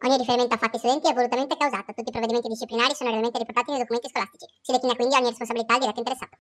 Ogni riferimento a fatti studenti è volutamente causato. Tutti i provvedimenti disciplinari sono realmente riportati nei documenti scolastici. Si declina quindi ogni responsabilità al diretto interessato.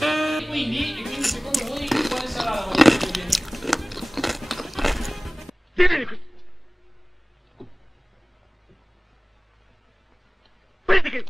E quindi, e quindi secondo voi quale sarà la valutazione? Vieni qui! Prendi che...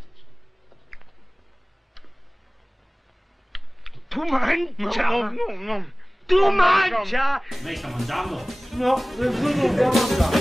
Tu mangia! No, no, no. Tu mangia! Lei sta mangiando? No, nessuno può mangiare.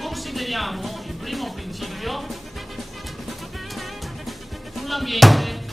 Consideriamo il primo principio sull'ambiente.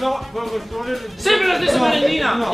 No, professore. Sempre la stessa No, merendina! no.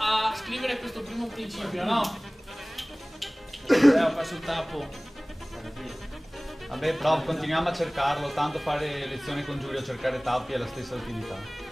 A scrivere questo primo principio, no? Eh, ho perso il tappo. Vabbè, però continuiamo a cercarlo, tanto fare lezione con Giulio a cercare tappi è la stessa utilità.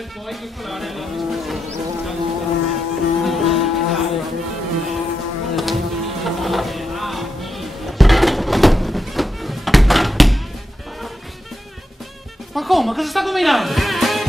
Per poi calcolare la Ma come? Cosa sta combinando?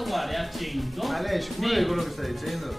40 uguale a 100. Ma lei è sicuro di quello che sta dicendo?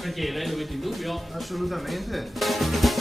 Perché lei lo mette in dubbio? Assolutamente.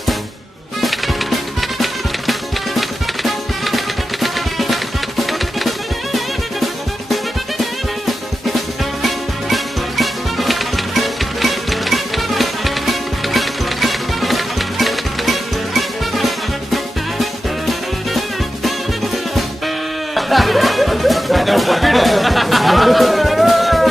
I know what.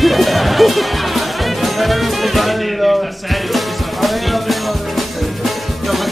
Sta serio, No, ma